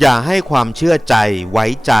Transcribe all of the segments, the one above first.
อย่าให้ความเชื่อใจไว้ใจ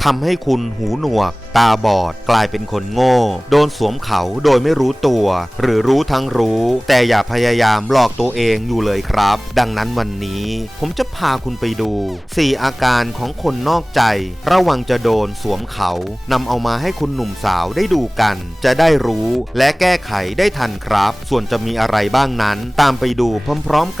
ทำให้คุณหูหนวก ตาบอดกลายเป็นคนโง่ โดนสวมเขาโดยไม่รู้ตัว หรือรู้ทั้งรู้ แต่อย่าพยายามหลอกตัวเองอยู่เลยครับ ดังนั้นวันนี้ ผมจะพาคุณไปดู 4 อาการของคนนอกใจ ระวังจะโดนสวมเขานำเอามาให้คุณหนุ่มสาวได้ดูกัน จะได้รู้และแก้ไขได้ทันครับ ส่วนจะมีอะไรบ้างนั้น ตามไปดูพร้อมๆ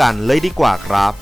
กันเลยดีกว่าครับ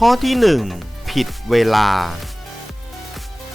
ข้อที่ 1 ผิดเวลา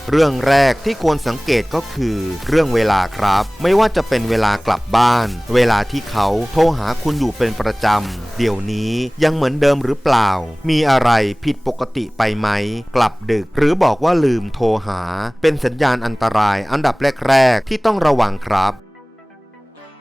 เรื่องแรกที่ควรสังเกตก็คือ เรื่องเวลาครับ ไม่ว่าจะเป็นเวลากลับบ้าน เวลาที่เขาโทรหาคุณอยู่เป็นประจำเดี๋ยวนี้ยังเหมือนเดิมหรือเปล่า มีอะไรผิดปกติไปไหม กลับดึกหรือบอกว่าลืมโทรหา เป็นสัญญาณอันตรายอันดับแรก ๆ ที่ต้องระวังครับ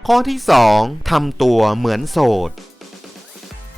ข้อที่ 2ทำตัวเหมือนโสด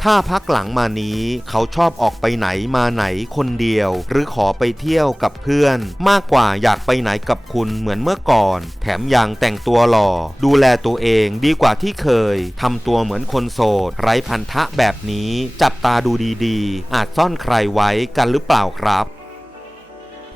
ถ้าพักหลังมานี้เขาชอบออกไปไหนมาไหนคนเดียว หรือขอไปเที่ยวกับเพื่อน มากกว่าอยากไปไหนกับคุณเหมือนเมื่อก่อน แถมยังแต่งตัวหล่อ ดูแลตัวเองดีกว่าที่เคยทำตัวเหมือนคนโสด ไร้พันธะแบบนี้ จับตาดูดีๆ อาจซ่อนใครไว้กันหรือเปล่าครับ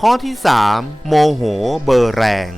ข้อที่ 3 โมโหเบอร์แรง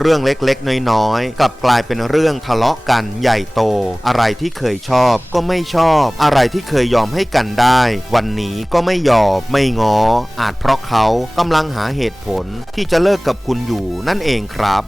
เรื่องเล็กๆ น้อยๆ กลับกลายเป็นเรื่องทะเลาะกันใหญ่โต อะไรที่เคยชอบก็ไม่ชอบ อะไรที่เคยยอมให้กันได้ วันนี้ก็ไม่ยอมไม่งอ อาจเพราะเขากำลังหาเหตุผลที่จะเลิกกับคุณอยู่นั่นเองครับ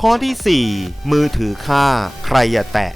ข้อที่ 4 มือถือค่า ใครอย่าแตะ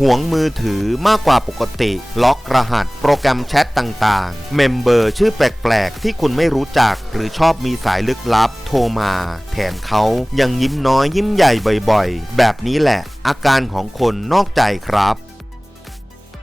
ห่วงมือถือมากกว่าปกติ ล็อกรหัส โปรแกรมแชทต่างๆ เมมเบอร์ชื่อแปลกๆ ที่คุณไม่รู้จัก หรือชอบมีสายลึกลับ โทรมา แถมเขายังยิ้มน้อยยิ้มใหญ่บ่อยๆ แบบนี้แหละ อาการของคนนอกใจครับ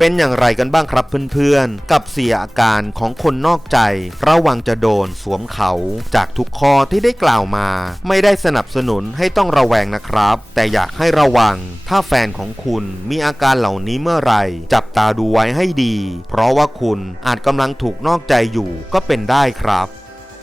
เป็นอย่างไรกันบ้างครับเพื่อนๆ กับเสียอาการของคนนอกใจ ระวังจะโดนสวมเขาจากทุกข้อที่ได้กล่าวมา ไม่ได้สนับสนุนให้ต้องระแวงนะครับ แต่อยากให้ระวัง ถ้าแฟนของคุณมีอาการเหล่านี้เมื่อไหร่ จับตาดูไว้ให้ดี เพราะว่าคุณอาจกำลังถูกนอกใจอยู่ก็เป็นได้ครับ